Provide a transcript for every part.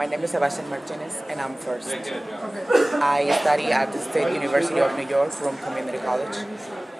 My name is Sebastian Martinez, and I'm first. I study at the State University of New York, Broome Community College,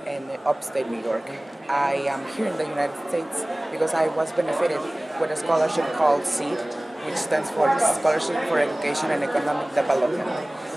in upstate New York. I am here in the United States because I was benefited with a scholarship called SEED, which stands for Scholarship for Education and Economic Development.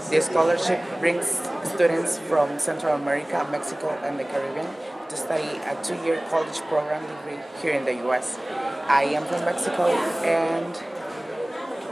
This scholarship brings students from Central America, Mexico, and the Caribbean to study a two-year college program degree here in the U.S. I am from Mexico, and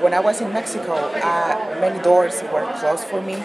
when I was in Mexico, uh, many doors were closed for me,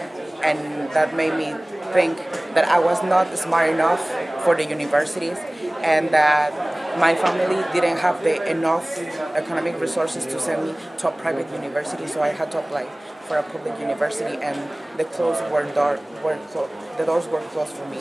and that made me think that I was not smart enough for the universities, and that my family didn't have the enough economic resources to send me to a private university, so I had to apply for a public university, and the closed were door were clo- the doors were closed for me,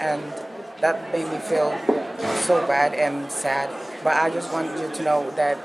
and that made me feel so bad and sad. But I just want you to know that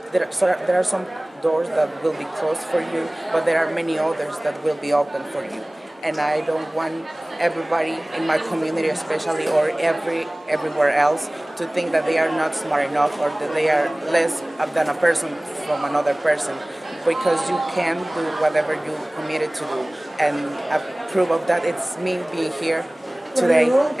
there, so there are some doors that will be closed for you, but there are many others that will be open for you. And I don't want everybody in my community, especially or every everywhere else, to think that they are not smart enough or that they are less than a person from another person, because you can do whatever you committed to do. And a proof of that it's me being here today mm-hmm.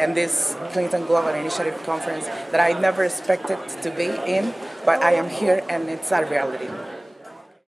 and this Clinton Global Initiative conference that I never expected to be in, but I am here and it's a reality.